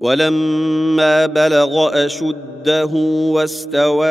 ولما بلغ أشده واستوى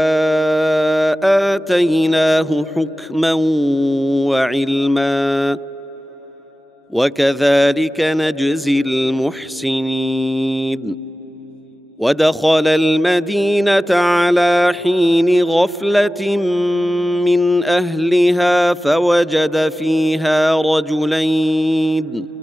آتيناه حكما وعلما. وكذلك نجزي المحسنين. ودخل المدينة على حين غفلة من أهلها فوجد فيها رجلين.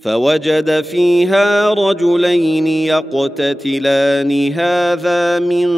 فوجد فيها رجلين يقتتلان هذا من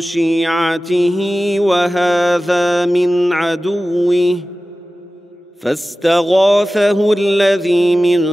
شيعته وهذا من عدوه. فاستغاثه الذي من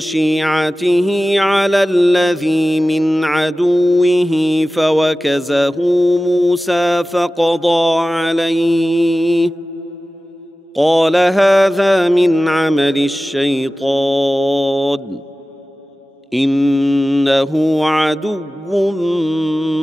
شيعته على الذي من عدوه فوكزه موسى فقضى عليه. قال هذا من عمل الشيطان. إنه عدو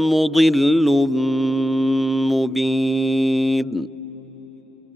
مضل مبين.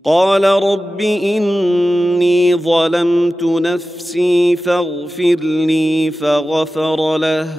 قال رب إني ظلمت نفسي فاغفر لي فغفر له.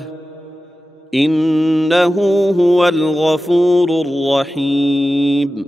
إنه هو الغفور الرحيم.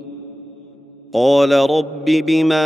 قال رب بما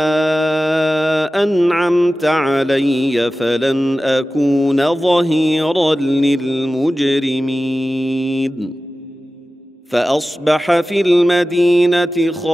أنعمت علي فلن أكون ظهيرا للمجرمين. فأصبح في المدينة خائفا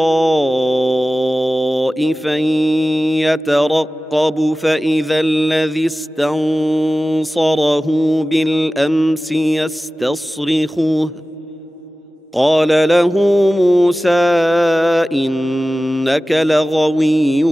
يترقب فإذا الذي استنصره بالأمس يستصرخه. قال له موسى إنك لغوي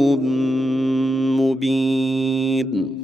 مبين.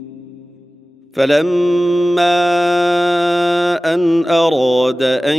فلما أن أراد أن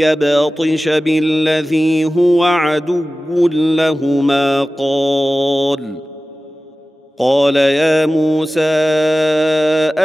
يبطش بالذي هو عدو لهما قال قال يا موسى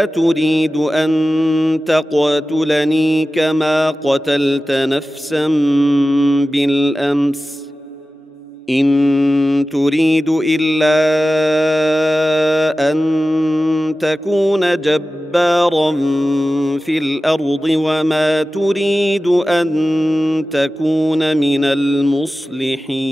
أتريد أن تقتلني كما قتلت نفسا بالأمس؟ إن تريد إلا أن تكون جبارا في الأرض وما تريد أن تكون من المصلحين.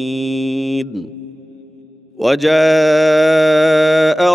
وجاء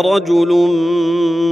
رجل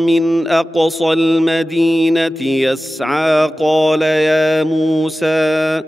من أقصى المدينة يسعى قال يا موسى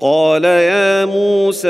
قال يا موسى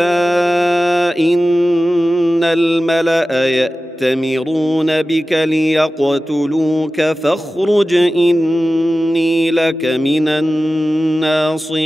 إن الملأ يأتمرون بك ليقتلوك فاخرج إني لك من الناصحين.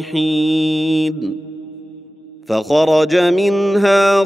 فخرج منها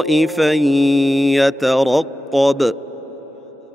خائفا يترقب.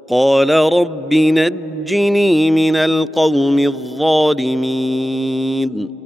قال رب نجني من القوم الظالمين.